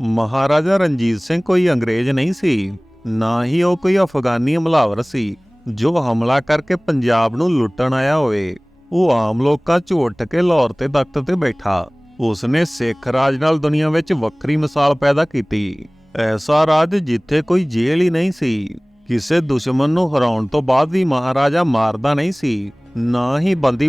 ਮਹਾਰਾਜਾ ਰਣਜੀਤ ਸਿੰਘ ਕੋਈ ਅੰਗਰੇਜ਼ ਨਹੀਂ ਸੀ, ਨਾ ਹੀ ਉਹ ਕੋਈ ਅਫਗਾਨੀ ਹਮਲਾਵਰ ਸੀ, ਜੋ ਹਮਲਾ ਕਰਕੇ ਪੰਜਾਬ ਨੂੰ ਲੁੱਟਣ ਆਇਆ ਹੋਵੇ। ਉਹ ਆਮ ਲੋਕਾਂ 'ਚ ਉੱਠ ਕੇ ਲਾਹੌਰ ਤੇ ਤਖਤ ਤੇ ਬੈਠਾ। ਉਸਨੇ ਸਿੱਖ ਰਾਜ ਨਾਲ ਦੁਨੀਆ ਵਿੱਚ ਵੱਖਰੀ ਮਿਸਾਲ ਪੈਦਾ ਕੀਤੀ। ਐਸਾ ਰਾਜ ਜਿੱਥੇ ਕੋਈ ਜੇਲ੍ਹ ਹੀ ਨਹੀਂ ਸੀ, ਕਿਸੇ ਦੁਸ਼ਮਣ ਨੂੰ ਹਰਾਉਣ ਤੋਂ ਬਾਅਦ ਵੀ ਮਹਾਰਾਜਾ ਮਾਰਦਾ ਨਹੀਂ ਸੀ, ਨਾ ਹੀ ਬੰਦੀ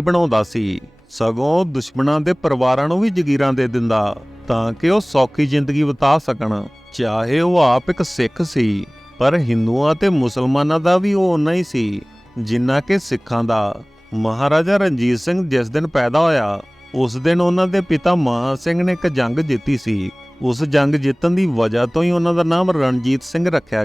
ਬਣਾਉਂਦਾ ਸੀ। ਸਗੋਂ ਦੁਸ਼ਮਣਾਂ ਦੇ ਪਰਿਵਾਰਾਂ ਨੂੰ ਵੀ ਜਗੀਰਾਂ ਦੇ ਦਿੰਦਾ। ਤਾਂ ਕਿ ਉਹ ਸੌਖੀ ਜ਼ਿੰਦਗੀ ਬਿਤਾ ਸਕਣ। ਚਾਹੇ ਉਹ ਆਪ ਇੱਕ ਸਿੱਖ ਸੀ, ਪਰ ਹਿੰਦੂਆਂ ਤੇ ਮੁਸਲਮਾਨਾਂ ਦਾ ਵੀ ਉਹ ਉਨਾ ਹੀ ਸੀ, ਜਿੰਨਾ ਕਿ ਸਿੱਖਾਂ ਦਾ। ਮਹਾਰਾਜਾ ਰਣਜੀਤ ਸਿੰਘ ਜਿਸ ਦਿਨ ਪੈਦਾ ਹੋਇਆ, ਉਸ ਦਿਨ ਉਹਨਾਂ ਦੇ ਪਿਤਾ ਮਾਨ ਸਿੰਘ ਨੇ ਇੱਕ ਜੰਗ ਜਿੱਤੀ ਸੀ। ਉਸ ਜੰਗ ਜਿੱਤਣ ਦੀ ਵਜ੍ਹਾ ਤੋਂ ਹੀ ਉਹਨਾਂ ਦਾ ਨਾਮ ਰਣਜੀਤ ਸਿੰਘ ਰੱਖਿਆ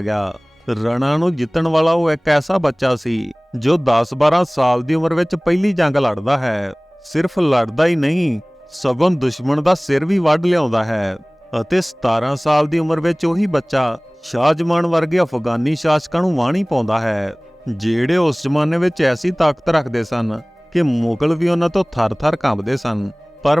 ਗਿਆ। ਰਣਾ ਨੂੰ ਜਿੱਤਣ ਵਾਲਾ ਉਹ ਇੱਕ ਐਸਾ ਬੱਚਾ ਸੀ, ਜੋ 10-12 ਸਾਲ ਦੀ ਉਮਰ ਵਿੱਚ ਪਹਿਲੀ ਜੰਗ ਲੜਦਾ ਹੈ। ਸਿਰਫ ਲੜਦਾ ਹੀ ਨਹੀਂ ਸਗੋਂ ਦੁਸ਼ਮਣ ਦਾ ਸਿਰ ਵੀ ਵੱਢ ਲਿਆਉਂਦਾ ਹੈ ਅਤੇ 17 ਸਾਲ ਦੀ ਉਮਰ ਵਿੱਚ ਉਹੀ ਬੱਚਾ ਸ਼ਾਹਜਮਾਨ ਵਰਗੇ ਅਫਗਾਨੀ ਸ਼ਾਸਕਾਂ ਨੂੰ ਵਾਣੀ ਪਾਉਂਦਾ ਹੈ, ਜਿਹੜੇ ਉਸ ਜ਼ਮਾਨੇ ਵਿੱਚ ਐਸੀ ਤਾਕਤ ਰੱਖਦੇ ਸਨ ਕਿ ਮੁਗਲ ਵੀ ਉਹਨਾਂ ਤੋਂ ਥਰ-ਥਰ ਕੰਬਦੇ ਸਨ। ਪਰ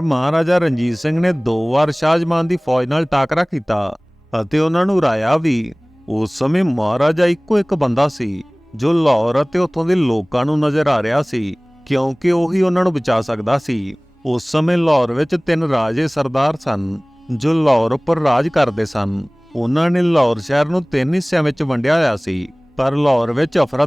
ਮਹਾਰਾਜਾ ਰਣਜੀਤ ਸਿੰਘ ਨੇ ਦੋ ਵਾਰ ਸ਼ਾਹਜਮਾਨ ਦੀ ਫੌਜ ਨਾਲ ਟਾਕਰਾ ਕੀਤਾ ਅਤੇ ਉਹਨਾਂ ਨੂੰ ਰਾਇਆ ਵੀ, ਉਸ ਸਮੇਂ ਮਹਾਰਾਜਾ ਇੱਕੋ ਇੱਕ ਬੰਦਾ ਸੀ, ਜੋ ਲਾਹੌਰ ਅਤੇ ਉੱਥੋਂ ਦੇ ਲੋਕਾਂ ਨੂੰ ਨਜ਼ਰ ਆ ਰਿਹਾ ਸੀ, ਕਿਉਂਕਿ ਉਹੀ ਉਹਨਾਂ ਨੂੰ ਬਚਾ ਸਕਦਾ ਸੀ। ਉਸ ਸਮੇਂ ਲਾਹੌਰ ਵਿੱਚ ਤਿੰਨ ਰਾਜੇ ਸਰਦਾਰ ਸਨ, ਜੋ ਲਾਹੌਰ ਉੱਪਰ ਰਾਜ ਕਰਦੇ ਸਨ। ਉਹਨਾਂ ਨੇ ਲਾਹੌਰ ਸ਼ਹਿਰ ਨੂੰ ਤਿੰਨ ਹਿੱਸਿਆਂ ਵਿੱਚ ਵੰਡਿਆ ਹੋਇਆ ਸੀ, ਪਰ ਲਾਹੌਰ ਵਿੱਚ ਅਫਰਾ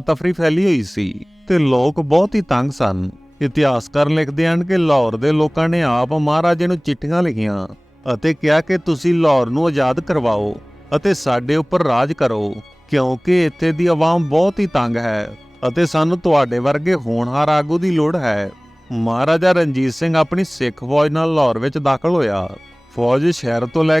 ਤਫਰੀ ਫੈਲੀ ਹੋਈ ਸੀ ਤੇ ਲੋਕ ਬਹੁਤ ਹੀ ਤੰਗ ਸਨ। ਇਤਿਹਾਸਕਾਰ ਲਿਖਦੇ ਹਨ ਕਿ ਲਾਹੌਰ ਦੇ ਲੋਕਾਂ ਨੇ ਆਪ ਮਹਾਰਾਜੇ ਨੂੰ ਚਿੱਠੀਆਂ ਲਿਖੀਆਂ ਅਤੇ ਕਿਹਾ ਕਿ ਤੁਸੀਂ ਲਾਹੌਰ ਨੂੰ ਆਜ਼ਾਦ ਕਰਵਾਓ ਅਤੇ ਸਾਡੇ ਉੱਪਰ ਰਾਜ ਕਰੋ, ਕਿਉਂਕਿ ਇੱਥੇ ਦੀ ਆਵਾਮ ਬਹੁਤ ਹੀ ਤੰਗ ਹੈ ਅਤੇ ਸਾਨੂੰ ਤੁਹਾਡੇ ਵਰਗੇ ਹੋਣਹਾਰ ਆਗੂ ਦੀ ਲੋੜ ਹੈ। ਮਹਾਰਾਜਾ ਰਣਜੀਤ ਸਿੰਘ ਆਪਣੀ ਸਿੱਖ ਫੌਜ ਨਾਲ ਲਾਹੌਰ ਵਿੱਚ ਦਾਖਲ ਹੋਇਆ। ਫੌਜ ਸ਼ਹਿਰ ਤੋਂ ਲੈ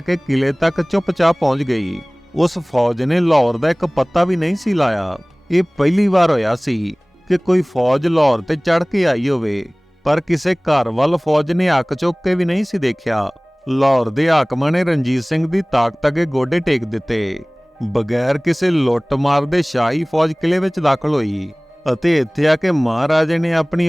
ਕੇ ਕਿਲੇ ਤੱਕ ਚੁੱਪਚਾਪ ਪਹੁੰਚ ਗਈ। ਉਸ ਫੌਜ ਨੇ ਲਾਹੌਰ ਦਾ ਇੱਕ ਪੱਤਾ ਵੀ ਨਹੀਂ ਸੀ ਲਾਇਆ। ਇਹ ਪਹਿਲੀ ਵਾਰ ਹੋਇਆ ਸੀ ਕਿ ਕੋਈ ਫੌਜ ਲਾਹੌਰ ਤੇ ਚੜ ਕੇ ਆਈ ਹੋਵੇ, ਪਰ ਕਿਸੇ ਘਰ ਵੱਲ ਫੌਜ ਨੇ ਅੱਖ ਚੁੱਕ ਕੇ ਵੀ ਨਹੀਂ ਸੀ ਦੇਖਿਆ। ਲਾਹੌਰ ਦੇ ਹਾਕਮਾਂ ਨੇ ਰਣਜੀਤ ਸਿੰਘ ਦੀ ਤਾਕਤ ਅੱਗੇ ਗੋਡੇ ਟੇਕ ਦਿੱਤੇ। ਬਗੈਰ ਕਿਸੇ ਲੁੱਟ-ਮਾਰ ਦੇ ਸ਼ਾਹੀ ਫੌਜ ਕਿਲੇ ਵਿੱਚ ਦਾਖਲ ਹੋਈ। ਅਤੇ ਇੱਥੇ ਆ ਕੇ ਮਹਾਰਾਜੇ ਨੇ ਆਪਣੀ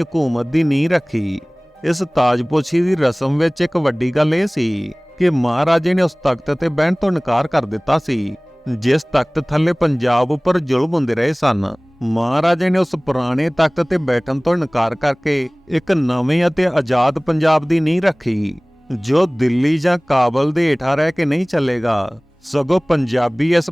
ਹਕੂਮਤ ਦੀ ਨੀਂਹ ਰੱਖੀ। ਇਸ ਤਾਜਪੋਸ਼ੀ ਦੀ ਰਸਮ ਵਿੱਚ ਇੱਕ ਵੱਡੀ ਗੱਲ ਇਹ ਸੀ ਕਿ ਮਹਾਰਾਜੇ ਨੇ ਉਸ ਤਖਤ ਤੇ ਬਹਿਣ ਤੋਂ ਇਨਕਾਰ ਕਰ ਦਿੱਤਾ ਸੀ। ਜਿਸ ਤਖਤ ਥੱਲੇ ਪੰਜਾਬ ਉੱਪਰ ਜ਼ੁਲਮ ਹੁੰਦੇ ਰਹੇ ਸਨ, ਮਹਾਰਾਜੇ ਨੇ ਉਸ ਪੁਰਾਣੇ ਤਖਤ ਤੇ ਬੈਠਣ ਤੋਂ ਇਨਕਾਰ ਕਰਕੇ ਇੱਕ ਨਵੇਂ ਅਤੇ ਆਜ਼ਾਦ ਪੰਜਾਬ ਦੀ ਨੀਂਹ ਰੱਖੀ, ਜੋ ਦਿੱਲੀ ਜਾਂ ਕਾਬਲ ਦੇ ਹੇਠਾਂ ਰਹਿ ਕੇ ਨਹੀਂ ਚੱਲੇਗਾ। ਸਗੋਂ ਪੰਜਾਬੀ ਇਸ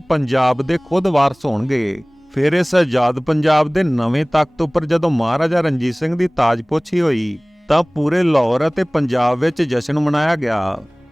ਪੰਜਾਬ ਦੇ ਖੁਦ ਵਾਰਸ ਹੋਣਗੇ। ਫਿਰ ਇਸ ਆਜ਼ਾਦ ਪੰਜਾਬ ਦੇ ਨਵੇਂ ਤਖਤ ਉੱਪਰ ਜਦੋਂ ਮਹਾਰਾਜਾ ਰਣਜੀਤ ਸਿੰਘ ਦੀ ਤਾਜਪੋਸ਼ੀ ਹੋਈ, ਤਾਂ ਪੂਰੇ ਲਾਹੌਰ ਅਤੇ ਪੰਜਾਬ ਵਿੱਚ ਜਸ਼ਨ ਮਨਾਇਆ ਗਿਆ।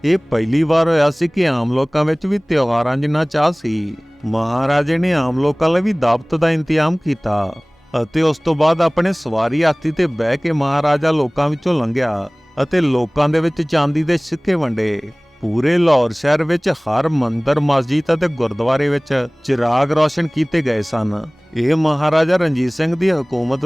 ਇਹ ਪਹਿਲੀ ਵਾਰ ਹੋਇਆ ਸੀ ਕਿ ਆਮ ਲੋਕਾਂ ਵਿੱਚ ਵੀ ਤਿਉਹਾਰਾਂ ਜਿੰਨਾ ਚਾਹ ਸੀ। ਮਹਾਰਾਜੇ ਨੇ ਆਮ ਲੋਕਾਂ ਲਈ ਵੀ ਦਾਵਤ ਦਾ ਇੰਤਜ਼ਾਮ ਕੀਤਾ ਅਤੇ ਉਸ ਤੋਂ ਬਾਅਦ ਆਪਣੇ ਸਵਾਰੀ ਹਾਥੀ ਤੇ ਬਹਿ ਕੇ ਮਹਾਰਾਜਾ ਲੋਕਾਂ ਵਿੱਚੋਂ ਲੰਘਿਆ ਅਤੇ ਲੋਕਾਂ ਦੇ ਵਿੱਚ ਚਾਂਦੀ ਦੇ ਸਿੱਕੇ ਵੰਡੇ। ਪੂਰੇ ਲਾਹੌਰ ਸ਼ਹਿਰ ਵਿੱਚ ਹਰ ਮੰਦਰ, ਮਸਜਿਦ ਅਤੇ ਗੁਰਦੁਆਰੇ ਵਿੱਚ ਚਿਰਾਗ ਰੌਸ਼ਨ ਕੀਤੇ ਗਏ ਸਨ। ਇਹ ਮਹਾਰਾਜਾ ਰਣਜੀਤ ਸਿੰਘ ਦੀ ਹਕੂਮਤ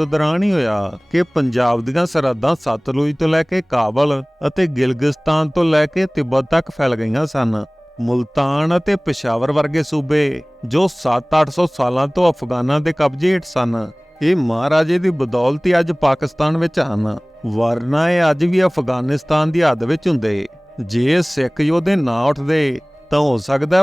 ਦੌਰਾਨ ਹੀ ਹੋਇਆ ਕਿ ਪੰਜਾਬ ਦੀਆਂ ਸਰਹੱਦਾਂ ਸਤਲੁਜ ਤੋਂ ਲੈ ਕੇ ਕਾਬਲ ਅਤੇ ਗਿਲਗਿਸਤਾਨ ਤੋਂ ਲੈ ਕੇ ਤਿੱਬਤ ਤੱਕ ਫੈਲ ਗਈਆਂ ਸਨ। ਮੁਲਤਾਨ ਅਤੇ ਪਿਸ਼ਾਵਰ ਵਰਗੇ ਸੂਬੇ, ਜੋ 7-800 ਸਾਲਾਂ ਤੋਂ ਅਫਗਾਨਾਂ ਦੇ ਕਬਜ਼ੇ ਹੇਠ ਸਨ, ਇਹ ਮਹਾਰਾਜੇ ਦੀ ਬਦੌਲਤ ਹੀ ਅੱਜ ਪਾਕਿਸਤਾਨ ਵਿੱਚ ਹਨ। ਵਰਨਾ ਇਹ ਅੱਜ ਵੀ ਅਫਗਾਨਿਸਤਾਨ ਦੀ ਹੱਦ ਵਿੱਚ ਹੁੰਦੇ। ਜੇ ਸਿੱਖ ਯੋਧੇ ਨਾ ਉੱਠਦੇ, ਤਾਂ ਹੋ ਸਕਦਾ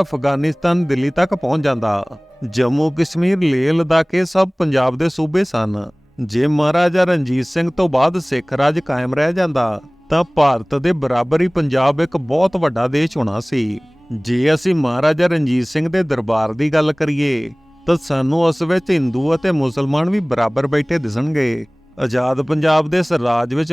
ਅਫਗਾਨਿਸਤਾਨ ਦਿੱਲੀ ਤੱਕ ਪਹੁੰਚ ਜਾਂਦਾ। ਜੰਮੂ ਕਸ਼ਮੀਰ ਲੇਹ ਲਦਾਖ ਇਹ ਸਭ ਪੰਜਾਬ ਦੇ ਸੂਬੇ ਸਨ। ਜੇ ਮਹਾਰਾਜਾ ਰਣਜੀਤ ਸਿੰਘ ਤੋਂ ਬਾਅਦ ਸਿੱਖ ਰਾਜ ਕਾਇਮ ਰਹਿ ਜਾਂਦਾ, ਤਾਂ ਭਾਰਤ ਦੇ ਬਰਾਬਰ ਹੀ ਪੰਜਾਬ ਇੱਕ ਬਹੁਤ ਵੱਡਾ ਦੇਸ਼ ਹੋਣਾ ਸੀ। ਜੇ ਅਸੀਂ ਮਹਾਰਾਜਾ ਰਣਜੀਤ ਸਿੰਘ ਦੇ ਦਰਬਾਰ ਦੀ ਗੱਲ ਕਰੀਏ, ਤਾਂ ਸਾਨੂੰ ਉਸ ਵਿੱਚ ਹਿੰਦੂ ਅਤੇ ਮੁਸਲਮਾਨ ਵੀ ਬਰਾਬਰ ਬੈਠੇ ਦਿਸਣਗੇ। ਆਜ਼ਾਦ ਪੰਜਾਬ ਦੇ ਇਸ ਰਾਜ ਵਿੱਚ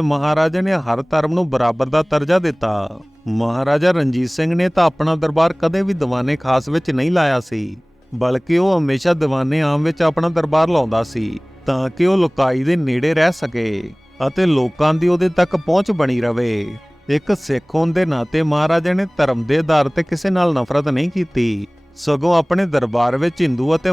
ਮਹਾਰਾਜਾ ਨੇ ਹਰ ਧਰਮ ਨੂੰ ਬਰਾਬਰ ਦਾ ਦਰਜਾ ਦਿੱਤਾ। ਮਹਾਰਾਜਾ ਰਣਜੀਤ ਸਿੰਘ ਨੇ ਤਾਂ ਆਪਣਾ ਦਰਬਾਰ ਕਦੇ ਵੀ ਦੀਵਾਨੇ ਖਾਸ ਵਿੱਚ ਨਹੀਂ ਲਾਇਆ ਸੀ, ਬਲਕਿ ਉਹ ਹਮੇਸ਼ਾ ਦੀਵਾਨੇ ਆਮ ਵਿੱਚ ਆਪਣਾ ਦਰਬਾਰ ਲਾਉਂਦਾ ਸੀ, ਤਾਂ ਕਿ ਉਹ ਲੋਕਾਈ ਦੇ ਨੇੜੇ ਰਹਿ ਸਕੇ ਅਤੇ ਲੋਕਾਂ ਦੀ ਉਹਦੇ ਤੱਕ ਪਹੁੰਚ ਬਣੀ ਰਵੇ। ਇੱਕ ਸਿੱਖ ਹੋਣ ਦੇ ਨਾਤੇ ਮਹਾਰਾਜਾ ਨੇ ਧਰਮ ਦੇ ਆਧਾਰ ਤੇ ਕਿਸੇ ਨਾਲ ਨਫ਼ਰਤ ਨਹੀਂ ਕੀਤੀ। ਸਗੋਂ ਆਪਣੇ ਦਰਬਾਰ ਵਿੱਚ ਹਿੰਦੂ ਅਤੇ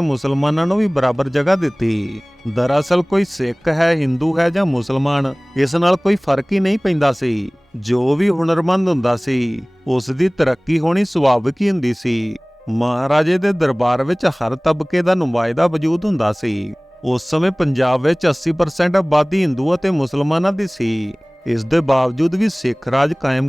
ਮੁਸਲਮਾਨਾਂ ਨੂੰ ਵੀ ਬਰਾਬਰ ਜਗ੍ਹਾ ਦਿੱਤੀ। ਦਰਅਸਲ ਕੋਈ ਸਿੱਖ ਹੈ, ਹਿੰਦੂ ਹੈ ਜਾਂ ਮੁਸਲਮਾਨ, ਇਸ ਨਾਲ ਕੋਈ ਫ਼ਰਕ ਹੀ ਨਹੀਂ ਪੈਂਦਾ ਸੀ। ਜੋ ਵੀ ਹੁਨਰਮੰਦ ਹੁੰਦਾ ਸੀ, ਉਸ ਦੀ ਤਰੱਕੀ ਹੋਣੀ ਸੁਭਾਵਿਕ ਹੀ ਹੁੰਦੀ ਸੀ। ਮਹਾਰਾਜੇ ਦੇ ਦਰਬਾਰ ਵਿੱਚ ਹਰ ਤਬਕੇ ਦਾ ਨੁਮਾਇੰਦਾ ਵਜੂਦ ਹੁੰਦਾ ਸੀ। ਉਸ ਸਮੇਂ ਪੰਜਾਬ ਵਿੱਚ 80% ਆਬਾਦੀ ਹਿੰਦੂ ਅਤੇ ਮੁਸਲਮਾਨਾਂ ਦੀ ਸੀ। ਇਸ ਦੇ ਬਾਵਜੂਦ ਵੀ ਸਿੱਖ ਰਾਜ ਕਾਇਮ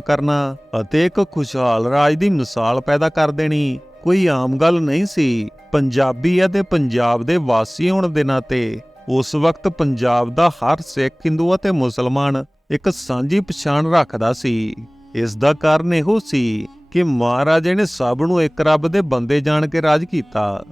ਕਰਨਾ ਅਤੇ ਇੱਕ ਖੁਸ਼ਹਾਲ ਰਾਜ ਦੀ ਮਿਸਾਲ ਪੈਦਾ ਕਰ ਦੇਣੀ ਕੋਈ ਆਮ ਗੱਲ ਨਹੀਂ ਸੀ। ਪੰਜਾਬੀ ਅਤੇ ਪੰਜਾਬ ਦੇ ਵਾਸੀ ਹੋਣ ਦੇ ਨਾਤੇ ਉਸ ਵਕਤ ਪੰਜਾਬ ਦਾ ਹਰ ਸਿੱਖ, ਹਿੰਦੂ ਅਤੇ ਮੁਸਲਮਾਨ ਇੱਕ ਸਾਂਝੀ ਪਛਾਣ ਰੱਖਦਾ ਸੀ। ਇਸ ਦਾ ਕਾਰਨ ਇਹੋ ਸੀ ਕਿ ਮਹਾਰਾਜੇ ਨੇ ਸਭ ਨੂੰ ਇੱਕ ਰੱਬ ਦੇ ਬੰਦੇ ਜਾਣ ਕੇ ਰਾਜ ਕੀਤਾ।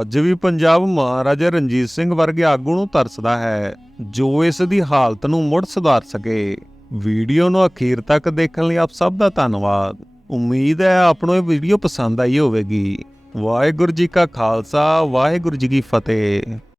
ਅੱਜ ਵੀ ਪੰਜਾਬ ਮਹਾਰਾਜਾ ਰਣਜੀਤ ਸਿੰਘ ਵਰਗੇ ਆਗੂ ਨੂੰ ਤਰਸਦਾ ਹੈ, ਜੋ ਇਸ ਦੀ ਹਾਲਤ ਨੂੰ ਮੁੜ ਸੁਧਾਰ ਸਕੇ। ਵੀਡੀਓ ਨੂੰ ਅਖੀਰ ਤੱਕ ਦੇਖਣ ਲਈ ਆਪ ਸਭ ਦਾ ਧੰਨਵਾਦ। ਉਮੀਦ ਹੈ ਆਪ ਨੂੰ ਇਹ ਵੀਡੀਓ ਪਸੰਦ ਆਈ ਹੋਵੇਗੀ। ਵਾਹਿਗੁਰੂ ਜੀ ਕਾ ਖਾਲਸਾ, ਵਾਹਿਗੁਰੂ ਜੀ ਕੀ ਫਤਿਹ।